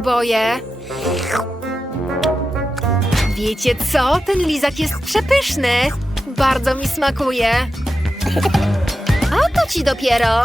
boję. Wiecie co? Ten lizak jest przepyszny. Bardzo mi smakuje. A to ci dopiero.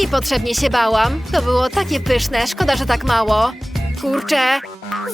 Niepotrzebnie się bałam. To było takie pyszne, szkoda, że tak mało. Kurczę,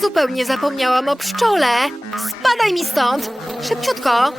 zupełnie zapomniałam o pszczole. Spadaj mi stąd! Szybciutko!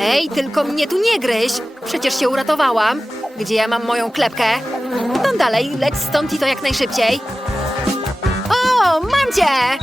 Ej, tylko mnie tu nie gryź! Przecież się uratowałam. Gdzie ja mam moją klepkę? No dalej, leć stąd i to jak najszybciej. Cię!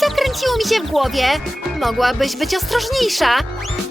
Zakręciło mi się w głowie. Mogłabyś być ostrożniejsza.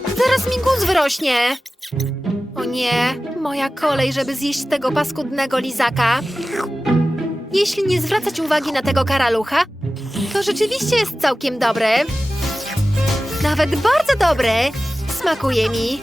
Zaraz mi guz wyrośnie. O nie, moja kolej, żeby zjeść tego paskudnego lizaka. Jeśli nie zwracać uwagi na tego karalucha, to rzeczywiście jest całkiem dobry. Nawet bardzo dobry. Smakuje mi.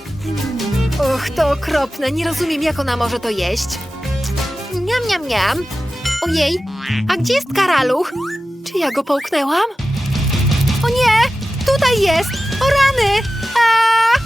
Och, to okropne. Nie rozumiem, jak ona może to jeść. Niam, niam, niam. Ojej, a gdzie jest karaluch? Czy ja go połknęłam? O nie! Tutaj jest! O rany! A!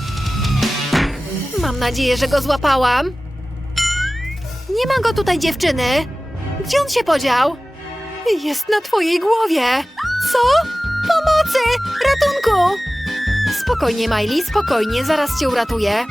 Mam nadzieję, że go złapałam. Nie ma go tutaj, dziewczyny. Gdzie on się podział? Jest na twojej głowie. Co? Pomocy! Ratunku! Spokojnie, Miley, spokojnie, zaraz cię uratuję.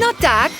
No tak.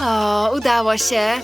O, udało się.